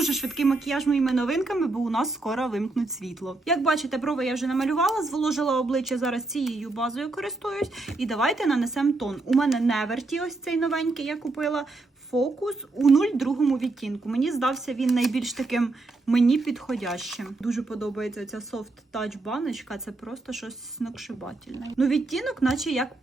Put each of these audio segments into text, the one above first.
дуже швидкий макіяж моїми новинками, бо у нас скоро вимкнуть світло. Як бачите, брови я вже намалювала, зволожила обличчя зараз цією базою користуюсь. І давайте нанесемо тон. У мене Неверті, ось цей новенький я купила. Фокус у 02 відтінку. Мені здався він найбільш таким мені підходящим. Дуже подобається ця софт тач баночка. Це просто щось сногсшибательне. Ну, відтінок, наче як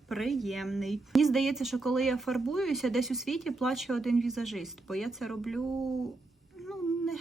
приємний. Мені здається, що коли я фарбуюся, десь у світі плаче один візажист, бо я це роблю.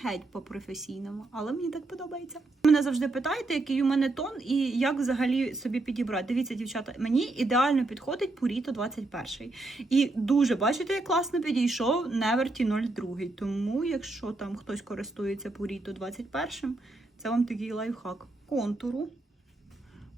Геть по-професійному, але мені так подобається. Мене завжди питаєте, який у мене тон і як взагалі собі підібрати. Дивіться, дівчата, мені ідеально підходить Purito 21. І дуже бачите, як класно підійшов Neverty 02. Тому, якщо там хтось користується Purito 21, це вам такий лайфхак. Контуру.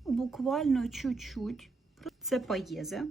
Буквально чуть-чуть. Це паєзе.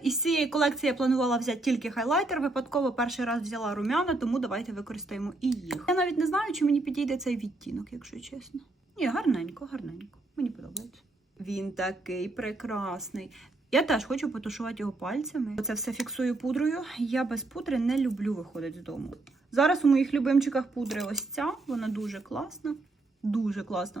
Із цієї колекції я планувала взяти тільки хайлайтер. Випадково перший раз взяла румяна, тому давайте використаємо і їх. Я навіть не знаю, чи мені підійде цей відтінок, якщо чесно. Ні, гарненько, гарненько. Мені подобається. Він такий прекрасний. Я теж хочу потушувати його пальцями. Це все фіксую пудрою. Я без пудри не люблю виходити з дому. Зараз у моїх любимчиках пудри ось ця, вона дуже класна. Дуже класно.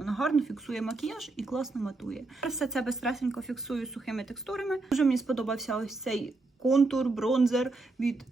Вона гарно фіксує макіяж і класно матує. Все це безстресенько фіксую сухими текстурами. Дуже мені сподобався ось цей контур, бронзер від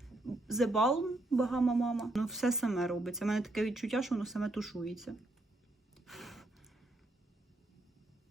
The Balm Багама Мама. Ну, все саме робиться. У мене таке відчуття, що воно саме тушується.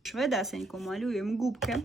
Швидесенько малюємо губки.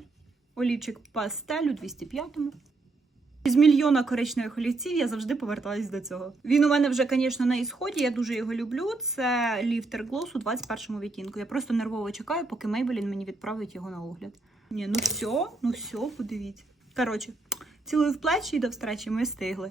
Олівчик пастелю 205-му. З мільйона коричневих олівців я завжди поверталась до цього. Він у мене вже, звісно, на ісході. Я дуже його люблю. Це ліфтер Gloss у 21 відтінку. Я просто нервово чекаю, поки Maybelline мені відправить його на огляд. Ні, ну все, ну все, подивіться. Коротше, цілую в плечі і до встречі. Ми встигли.